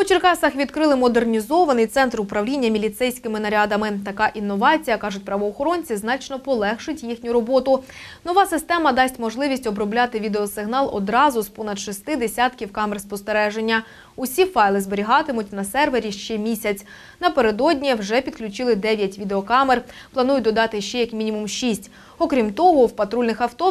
У Черкасах відкрили модернізований центр управління міліцейськими нарядами. Така інновація, кажуть правоохоронці, значно полегшить їхню роботу. Нова система дасть можливість обробляти відеосигнал одразу з понад шести десятків камер спостереження. Усі файли зберігатимуть на сервері ще місяць. Напередодні вже підключили 9 відеокамер. Планують додати ще як мінімум 6. Окрім того, в патрульних авто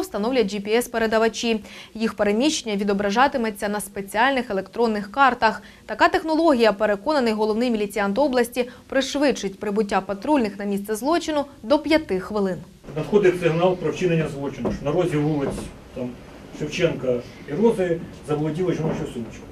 встановлять GPS-передавачі. Їх переміщення відображатиметься на спеціальних електронних картах. Така технологія, переконаний головний міліціант області, пришвидшить прибуття патрульних на місце злочину до 5 хвилин. Надходить сигнал про вчинення злочину. що На розі вулиць там, Шевченка і Рози заволоділи жіночу сумочку.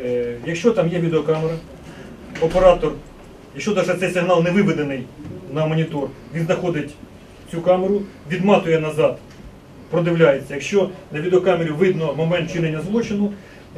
Е, якщо там є відеокамера, оператор, якщо навіть цей сигнал не виведений на монітор, він знаходить цю камеру, відматує назад, продивляється. Якщо на відеокамері видно момент вчинення злочину,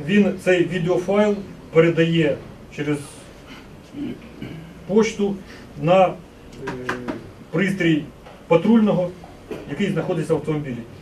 він цей відеофайл передає через почту на е, пристрій патрульного, який знаходиться в автомобілі.